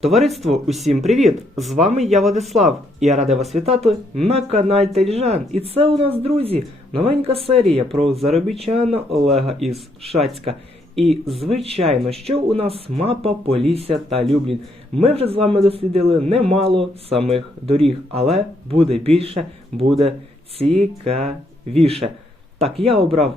Товариство, усім привіт! З вами я Владислав, і я радий вас вітати на каналі Тельжан. І це у нас, друзі, новенька серія про заробітчана Олега із Шацька. І, звичайно, що у нас мапа Полісся та Люблін. Ми вже з вами дослідили немало самих доріг, але буде більше, буде цікавіше. Так, я обрав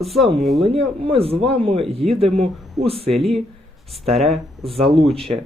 замовлення. Ми з вами їдемо у селі Старе Залуче.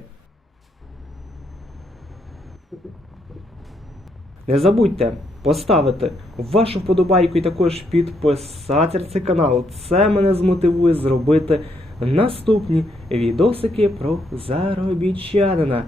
Не забудьте поставити вашу вподобайку і також підписатися на цей канал. Це мене змотивує зробити наступні відосики про заробітчанина.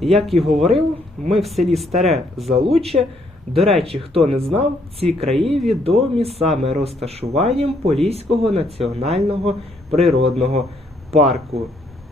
Як і говорив, ми в селі Старе Залуччя. До речі, хто не знав, ці краї відомі саме розташуванням Поліського національного природного парку.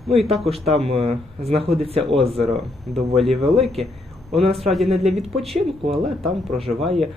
Ну і також там е, знаходиться озеро доволі велике. Воно насправді не для відпочинку, але там проживає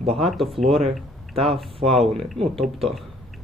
багато флори та фауни. Ну, тобто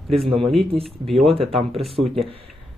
різноманітність біоти там присутня.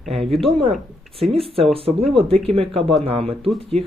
Е, Відоме це місце особливо дикими кабанами. Тут їх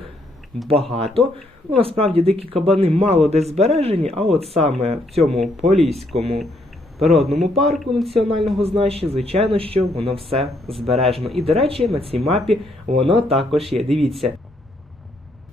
багато. Ну, насправді дикі кабани мало де збережені, а от саме в цьому поліському природному парку національного значення, звичайно, що воно все збережено. І, до речі, на цій мапі воно також є. Дивіться.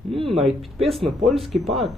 Ну, навіть підписано польський парк.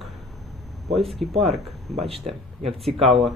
Польський парк. Бачите, як цікаво.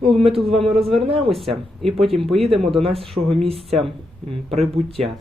Ну, ми тут з вами розвернемося і потім поїдемо до нашого місця прибуття.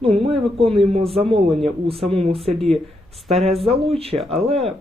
Ну, ми виконуємо замовлення у самому селі Старе Залуче, але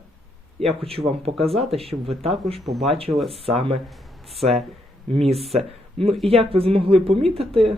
я хочу вам показати, щоб ви також побачили саме це місце. Ну і як ви змогли помітити,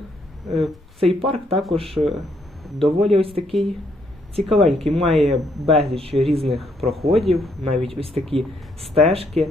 е, цей парк також е, доволі ось такий цікавенький, має безліч різних проходів, навіть ось такі стежки.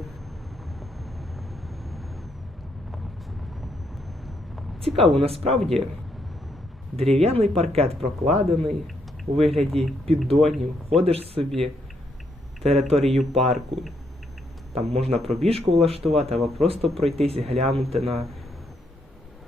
Цікаво насправді. Дерев'яний паркет прокладений у вигляді піддонів, ходиш собі територію парку. Там можна пробіжку влаштувати, або просто пройтись, глянути на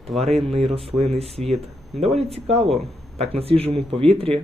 тваринний рослинний світ. Доволі цікаво. Так на свіжому повітрі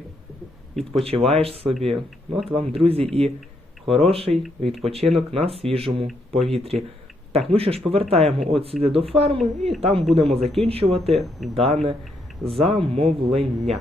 відпочиваєш собі. От вам, друзі, і хороший відпочинок на свіжому повітрі. Так, ну що ж, повертаємо от сюди до ферми, і там будемо закінчувати дане замовлення.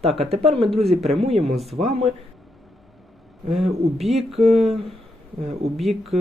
Так, а тепер ми, друзі, прямуємо з вами е, у бік, е, е, у бік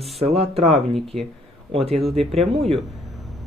села Травніки. От я туди прямую,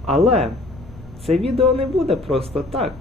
але це відео не буде просто так.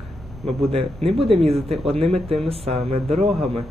Ми буде, не будемо їздити одними тими самими дорогами.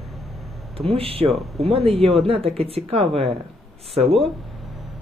Тому що у мене є одне таке цікаве село,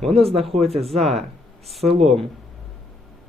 воно знаходиться за селом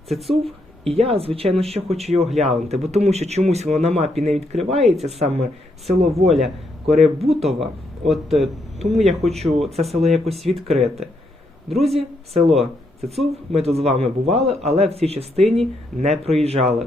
Цицув, і я, звичайно, що хочу його глянути, бо тому що чомусь воно на мапі не відкривається, саме село Воля Коребутова. От е, тому я хочу це село якось відкрити. Друзі, село Цицув, ми тут з вами бували, але в цій частині не проїжджали.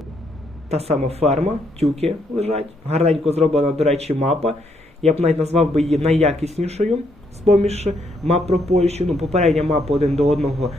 Та сама ферма, тюки лежать, гарненько зроблена, до речі, мапа. Я б навіть назвав би її найякіснішою з-поміж мап про Польщу. Ну, попередня мапа один до одного.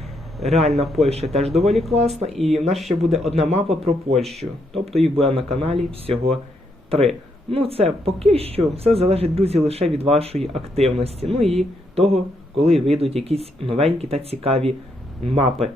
Реальна Польща теж доволі класна, і в нас ще буде одна мапа про Польщу. Тобто їх буде на каналі всього три. Ну, це поки що все залежить, друзі, лише від вашої активності. Ну і того, коли вийдуть якісь новенькі та цікаві мапи.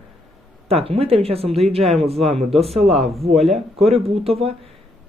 Так, ми тим часом доїжджаємо з вами до села Воля Корибутова,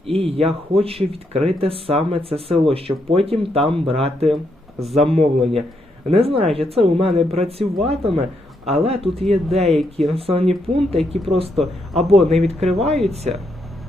і я хочу відкрити саме це село, щоб потім там брати замовлення. Не знаю, чи це у мене працюватиме, але тут є деякі населені пункти, які просто або не відкриваються,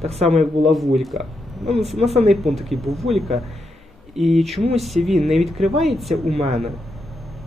так само як була Вулька. Ну, населений пункт такий був Вулька. І чомусь він не відкривається у мене.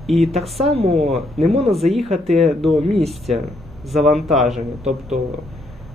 І так само не можна заїхати до місця завантаження. Тобто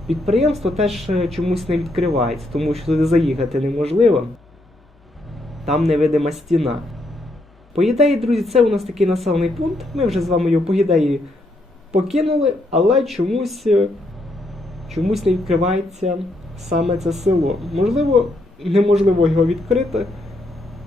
підприємство теж е, чомусь не відкривається, тому що туди заїхати неможливо. Там невидима стіна. По ідеї, друзі, це у нас такий населений пункт. Ми вже з вами його по ідеї покинули, але чомусь, е, чомусь не відкривається саме це село. Можливо, неможливо його відкрити.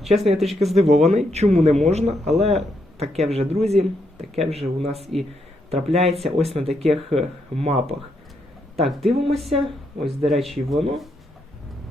Чесно, я трішки здивований, чому не можна, але таке вже, друзі, таке вже у нас і трапляється ось на таких е, мапах. Так, дивимося. Ось, до речі, воно,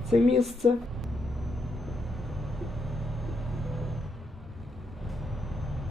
це місце.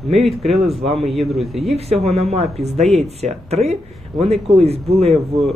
Ми відкрили з вами її, друзі. Їх всього на мапі, здається, три. Вони колись були в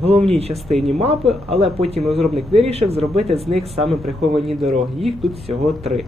головній частині мапи, але потім розробник вирішив зробити з них саме приховані дороги. Їх тут всього три.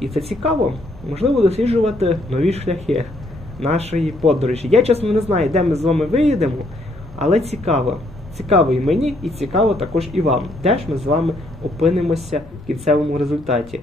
І це цікаво, можливо досліджувати нові шляхи нашої подорожі. Я чесно не знаю, де ми з вами виїдемо, але цікаво. Цікаво і мені, і цікаво також і вам. Де ж ми з вами опинимося в кінцевому результаті.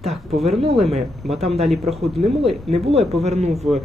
Так, повернули ми, бо там далі проходу не було. Не було, я повернув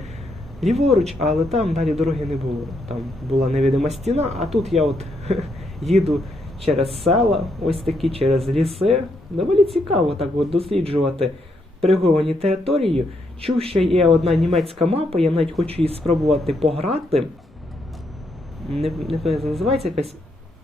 ліворуч, але там далі дороги не було. Там була невидима стіна, а тут я от їду через села, ось такі, через ліси. Доволі цікаво так от досліджувати приховані території. Чув, що є одна німецька мапа, я навіть хочу її спробувати пограти. Не, не називається якась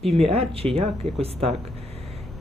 PMR чи як, якось так.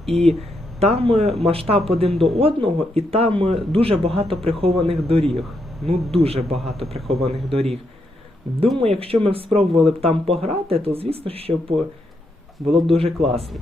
І там е, масштаб один до одного, і там е, дуже багато прихованих доріг. Ну, дуже багато прихованих доріг. Думаю, якщо ми спробували б там пограти, то звісно, що б було б дуже класно.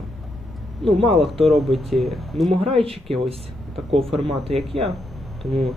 Ну, мало хто робить е, нумограйчики ось такого формату, як я. Тому,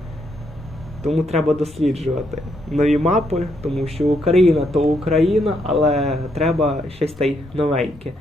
тому треба досліджувати нові мапи, тому що Україна то Україна, але треба щось та й новеньке.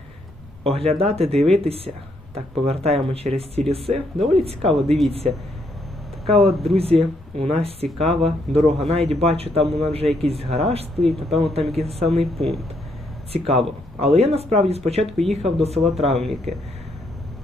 Оглядати, дивитися. Так, повертаємо через ці ліси. Доволі цікаво, дивіться. Така от, друзі, у нас цікава дорога. Навіть бачу, там у нас вже якийсь гараж стоїть, напевно, там якийсь населений пункт. Цікаво. Але я насправді спочатку їхав до села Травники.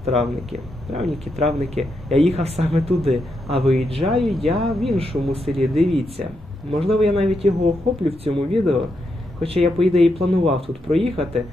Травники, травники, травники. Я їхав саме туди. А виїжджаю я в іншому селі. Дивіться. Можливо, я навіть його охоплю в цьому відео. Хоча я, по ідеї, планував тут проїхати.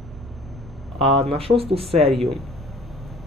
А на шосту серію,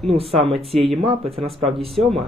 ну саме цієї мапи, це насправді сьома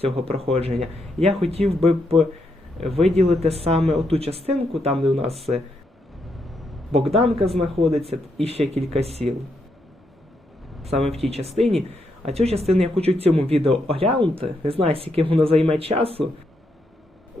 цього проходження, я хотів би б виділити саме оту частинку, там де у нас Богданка знаходиться, і ще кілька сіл. Саме в тій частині. А цю частину я хочу в цьому відео оглянути. Не знаю, скільки воно займе часу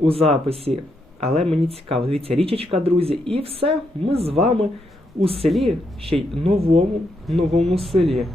у записі, але мені цікаво. Дивіться, річечка, друзі, і все. Ми з вами у селі, ще й новому, новому селі.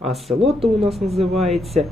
А село то у нас називається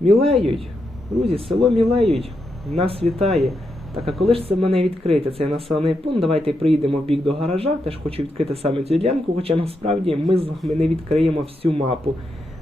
Мілеють. Друзі, село Мілеють. Нас вітає. Так, а коли ж це мене відкрити, цей населений пункт, давайте приїдемо в бік до гаража. Теж хочу відкрити саме цю ділянку, хоча насправді ми з вами не відкриємо всю мапу.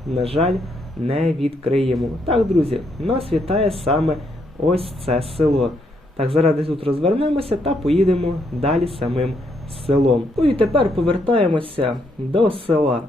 На жаль, не відкриємо. Так, друзі, нас вітає саме ось це село. Так, зараз тут розвернемося та поїдемо далі самим селом. Ну і тепер повертаємося до села.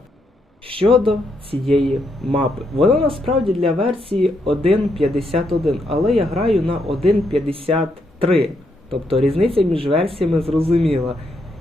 Щодо цієї мапи, вона насправді для версії 1.51, але я граю на 1.53. Тобто різниця між версіями зрозуміла.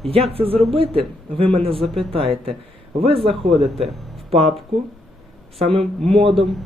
Як це зробити? Ви мене запитаєте. Ви заходите в папку самим модом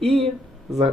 і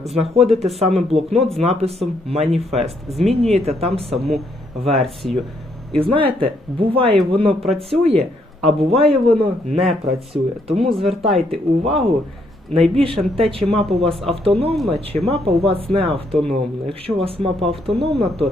знаходите саме блокнот з написом Маніфест. Змінюєте там саму версію. І знаєте, буває воно працює, а буває воно не працює. Тому звертайте увагу найбільше на те, чи мапа у вас автономна, чи мапа у вас не автономна. Якщо у вас мапа автономна, то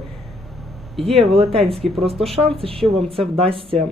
є велетенські просто шанси, що вам це вдасться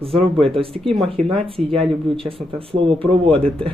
зробити. Ось такі махінації я люблю, чесно те слово, проводити.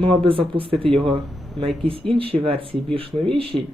Ну, аби запустити його на якійсь іншій версії, більш новішій.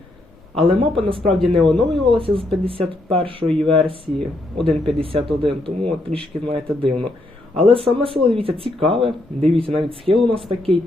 Але мапа насправді не оновлювалася з 51-ї версії 1.51, тому от трішки, знаєте, дивно. Але саме село, дивіться, цікаве. Дивіться, навіть схил у нас такий.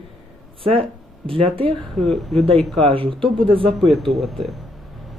Це для тих е, людей кажу, хто буде запитувати,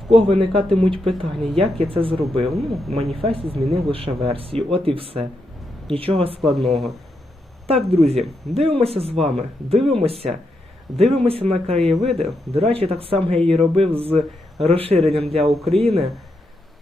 в кого виникатимуть питання, як я це зробив. Ну, в маніфесті змінив лише версію, от і все. Нічого складного. Так, друзі, дивимося з вами, дивимося, дивимося на краєвиди. До речі, так само я і робив з розширенням для України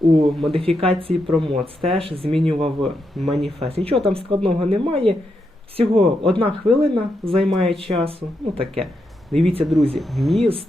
у модифікації промоц. Теж змінював маніфест. Нічого там складного немає. Всього одна хвилина займає часу. Ну таке. Дивіться, друзі, міст,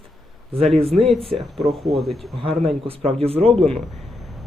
залізниця проходить, гарненько справді зроблено.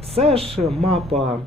Все ж мапа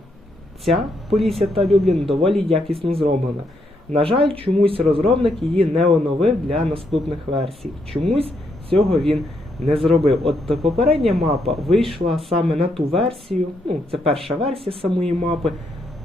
ця Полісся та Люблін доволі якісно зроблена. На жаль, чомусь розробник її не оновив для наступних версій. Чомусь цього він не зробив. От попередня мапа вийшла саме на ту версію. Ну, це перша версія самої мапи.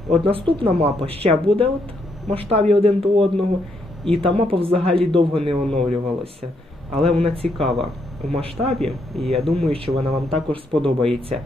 От наступна мапа ще буде от в масштабі один до одного. І та мапа взагалі довго не оновлювалася. Але вона цікава. у масштабі, і я думаю, що вона вам також сподобається.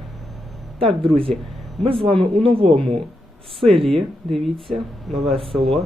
Так, друзі, ми з вами у новому селі, дивіться, нове село.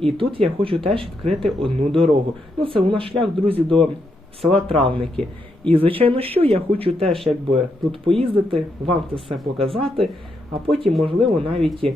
І тут я хочу теж відкрити одну дорогу. Ну, це у нас шлях, друзі, до села Травники. І, звичайно, що я хочу теж якби тут поїздити, вам це все показати, а потім, можливо, навіть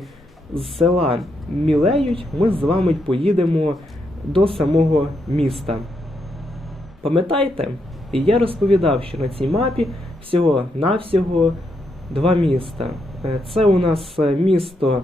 з села Мілеють ми з вами поїдемо до самого міста. Пам'ятаєте, я розповідав, що на цій мапі всього-навсього два міста. Е, Це у нас е, місто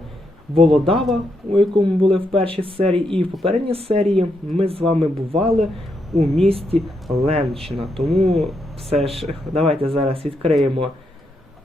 Володава, у якому були в першій серії, і в попередній серії ми з вами бували у місті Ленчина. Тому все ж давайте зараз відкриємо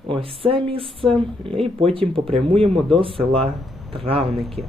ось це місце і потім попрямуємо до села Травники.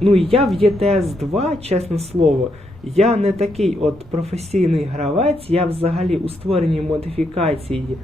Ну, я в ЄТС 2, чесне слово, я не такий от професійний гравець, я взагалі у створенні модифікації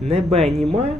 не бе, ні ме.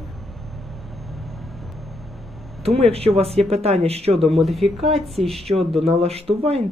Тому, якщо у вас є питання щодо модифікацій, щодо налаштувань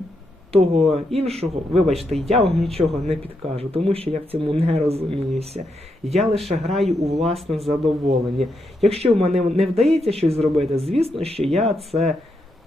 того іншого, вибачте, я вам нічого не підкажу, тому що я в цьому не розуміюся. Я лише граю у власне задоволення. Якщо в мене не вдається щось зробити, звісно, що я це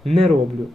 не роблю.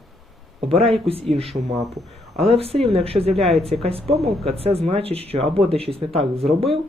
Обираю якусь іншу мапу. Але все рівно, якщо з'являється якась помилка, це значить, що або ти щось не так зробив,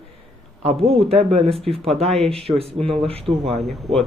або у тебе не співпадає щось у налаштуваннях. От,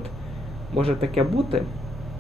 може таке бути.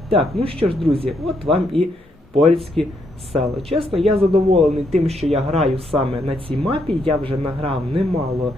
Так, ну що ж, друзі, от вам і польські села. Чесно, я задоволений тим, що я граю саме на цій мапі. Я вже награв немало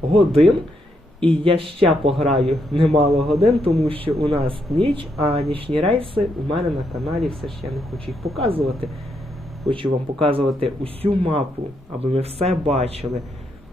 годин. І я ще пограю немало годин, тому що у нас ніч, а нічні рейси у мене на каналі все я не хочу їх показувати. Хочу вам показувати усю мапу, аби ми все бачили.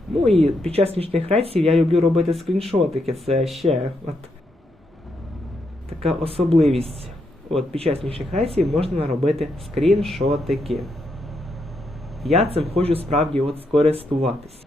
Ну і під час нічних рейсів я люблю робити скріншотики. Це ще от така особливість. От під час нічних рейсів можна робити скріншотики. Я цим хочу справді от скористуватись.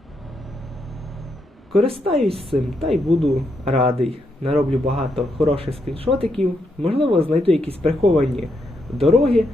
Користаюсь цим та й буду радий. Нароблю багато хороших скріншотиків, можливо, знайду якісь приховані дороги.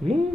Ну,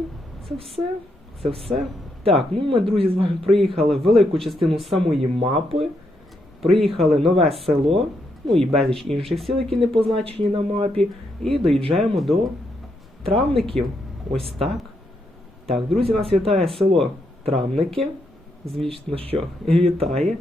це все. Це все. Так, ну ми, друзі, з вами проїхали велику частину самої мапи. Проїхали нове село, ну і безліч інших сіл, які не позначені на мапі. І доїжджаємо до травників. Ось так. Так, друзі, нас вітає село Травники. Звісно, що вітає.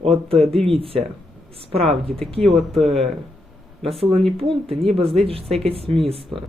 От е, дивіться, справді такі от е, населені пункти, ніби здається, що це якесь місто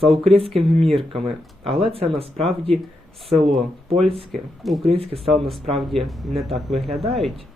за українськими мірками. Але це насправді село польське. Ну, Українські села насправді не так виглядають.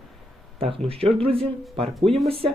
Так, ну що ж, друзі, паркуємося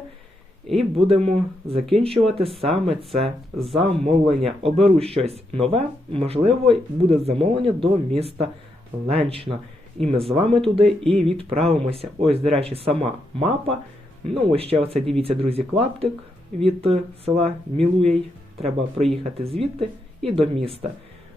і будемо закінчувати саме це замовлення. Оберу щось нове, можливо, буде замовлення до міста Ленчина. І ми з вами туди і відправимося. Ось, до речі, сама мапа. Ну, ось ще оце, дивіться, друзі, клаптик від е, села Мілуєй. Треба проїхати звідти і до міста.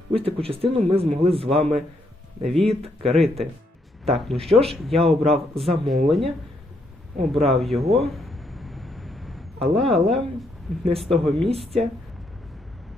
Ось таку частину ми змогли з вами відкрити. Так, ну що ж, я обрав замовлення, обрав його. Але, але не з того місця,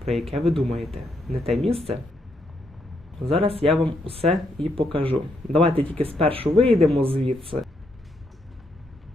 про яке ви думаєте, не те місце. Зараз я вам усе і покажу. Давайте тільки спершу вийдемо звідси.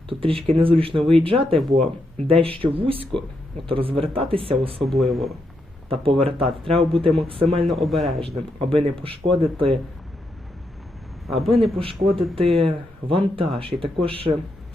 Тут трішки незручно виїжджати, бо дещо вузько, от розвертатися особливо та повертати, треба бути максимально обережним, аби не пошкодити. Аби не пошкодити вантаж і також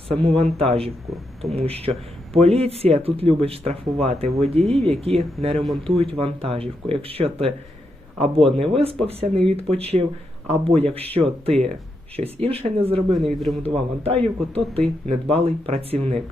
саму вантажівку. Тому що поліція тут любить штрафувати водіїв, які не ремонтують вантажівку. Якщо ти або не виспався, не відпочив, або якщо ти щось інше не зробив, не відремонтував вантажівку, то ти недбалий працівник.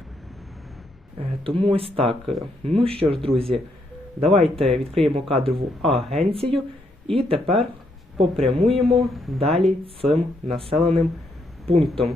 Е, Тому ось так. Ну що ж, друзі, давайте відкриємо кадрову агенцію і тепер попрямуємо далі цим населеним пунктом.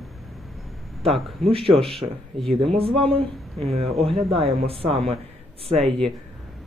Так, ну що ж, їдемо з вами, е, оглядаємо саме цей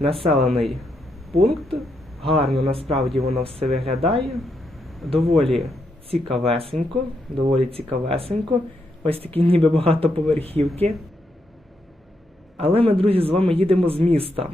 населений пункт. Гарно насправді воно все виглядає. Доволі цікавесенько, доволі цікавесенько. Ось такі ніби багатоповерхівки. Але ми, друзі, з вами їдемо з міста.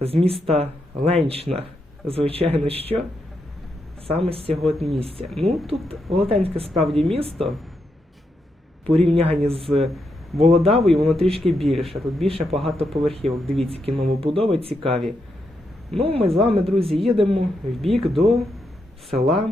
З міста Ленчна. Звичайно, що? саме з цього місця. Ну, тут велетенське справді місто. Порівнянні з Володавою, воно трішки більше. Тут більше багатоповерхівок. Дивіться, які цікаві. Ну, ми з вами, друзі, їдемо в бік до села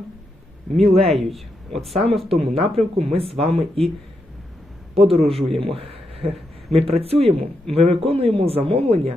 Мілеють. От саме в тому напрямку ми з вами і подорожуємо. Ми працюємо, ми виконуємо замовлення,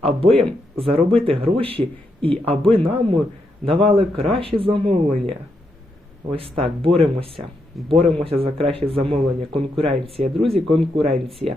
аби заробити гроші і аби нам давали кращі замовлення. Ось так, боремося. Боремося за кращі замовлення. Конкуренція, друзі, конкуренція.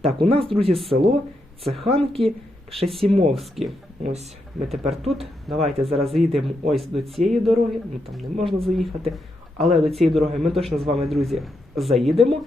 Так, у нас, друзі, село це Ханки Шесімовські. Ось ми тепер тут. Давайте зараз заїдемо ось до цієї дороги. Ну там не можна заїхати. Але до цієї дороги ми точно з вами, друзі, заїдемо.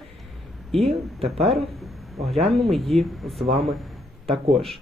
І тепер оглянемо її з вами також.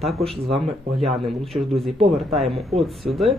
Також з вами оглянемо. Ну що ж, друзі, повертаємо от сюди.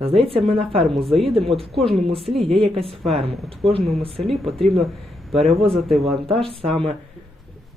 Здається, ми на ферму заїдемо. От в кожному селі є якась ферма. От в кожному селі потрібно перевозити вантаж саме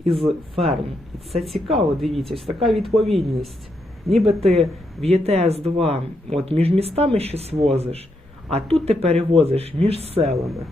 із ферм. І це цікаво, дивіться, ось така відповідність. Ніби ти в ЄТС 2 от між містами щось возиш, а тут ти перевозиш між селами.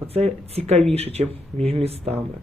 Оце цікавіше, ніж між містами.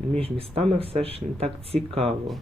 Між містами все ж не так цікаво.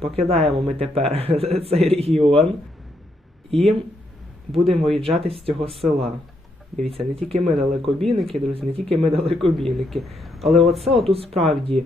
Покидаємо ми тепер цей регіон і будемо виїжджати з цього села. Дивіться, не тільки ми далекобійники, друзі, не тільки ми далекобійники. Але оце тут справді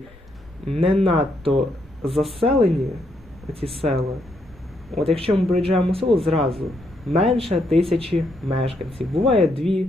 не надто заселені, оці села. От якщо ми приїжджаємо село зразу менше тисячі мешканців. Буває дві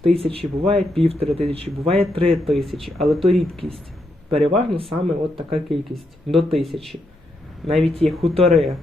тисячі, буває півтори тисячі, буває три тисячі, але то рідкість. Переважно саме от така кількість до тисячі. Навіть є хутори.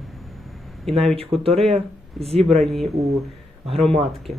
І навіть хутори зібрані у громадки.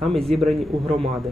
Саме зібрані у громади.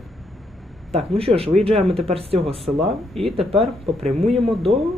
Так, ну що ж, виїжджаємо тепер з цього села і тепер попрямуємо до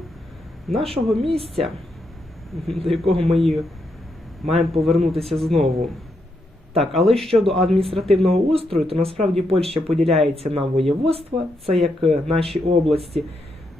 нашого місця, до якого ми маємо повернутися знову. Так, але щодо адміністративного устрою, то насправді Польща поділяється на воєводства, це як е, наші області.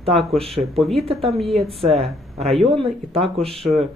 Також повіти там є, це райони, і також е,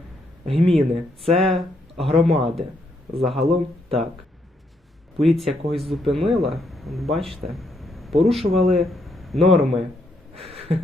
гміни, це громади. Загалом так. Поліція когось зупинила, бачите, порушували норми.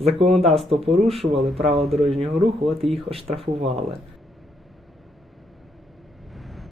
Законодавство порушували, правила дорожнього руху, от їх оштрафували.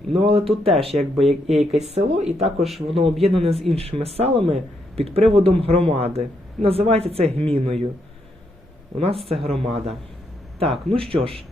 Ну, але тут теж якби є якесь село, і також воно об'єднане з іншими селами під приводом громади. Називається це гміною. У нас це громада. Так, ну що ж,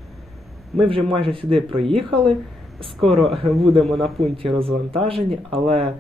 ми вже майже сюди проїхали. Скоро будемо на пункті розвантаження, але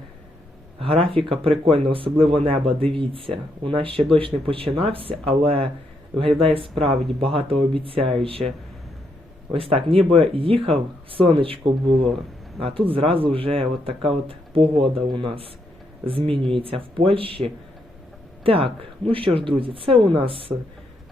графіка прикольна, особливо неба, дивіться. У нас ще дощ не починався, але виглядає справді багатообіцяюче. Ось так, ніби їхав, сонечко було, а тут зразу вже от така от погода у нас змінюється в Польщі. Так, ну що ж, друзі, це у нас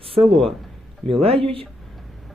село Мілеють.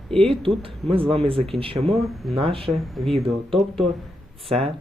І тут ми з вами закінчимо наше відео. Тобто це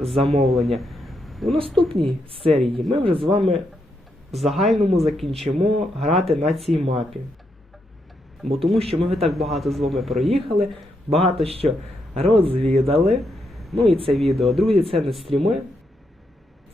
замовлення. У наступній серії ми вже з вами в загальному закінчимо грати на цій мапі. Бо тому що ми так багато з вами проїхали, багато що розвідали. Ну і це відео. Друзі, це не стріми.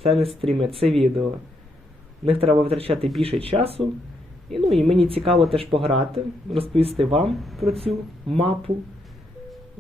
Це не стріми, це відео. В них треба витрачати більше часу. І, ну, і мені цікаво теж пограти, розповісти вам про цю мапу.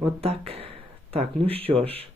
Отак. так, ну що ж.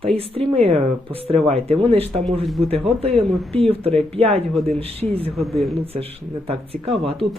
Та і стріми постривайте. Вони ж там можуть бути годину, півтори, п'ять годин, шість годин. Ну це ж не так цікаво. А тут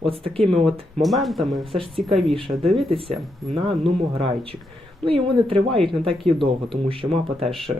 от з такими от моментами все ж цікавіше дивитися на нумограйчик. Ну і вони тривають не так і довго, тому що мапа теж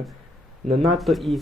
не надто і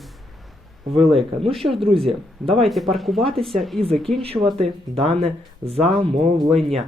велика. Ну що ж, друзі, давайте паркуватися і закінчувати дане замовлення.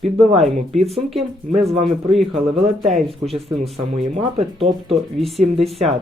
Підбиваємо підсумки. Ми з вами проїхали велетенську частину самої мапи, тобто 80%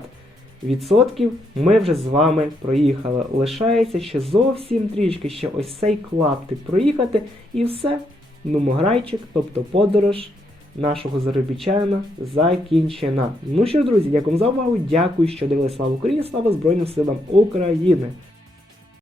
ми вже з вами проїхали. Лишається ще зовсім трішки, ще ось цей клаптик проїхати, і все. Нумограйчик, тобто подорож нашого заробітчана закінчена. Ну що ж, друзі, дякую за увагу. Дякую, що дивилися слава Україні, слава Збройним силам України.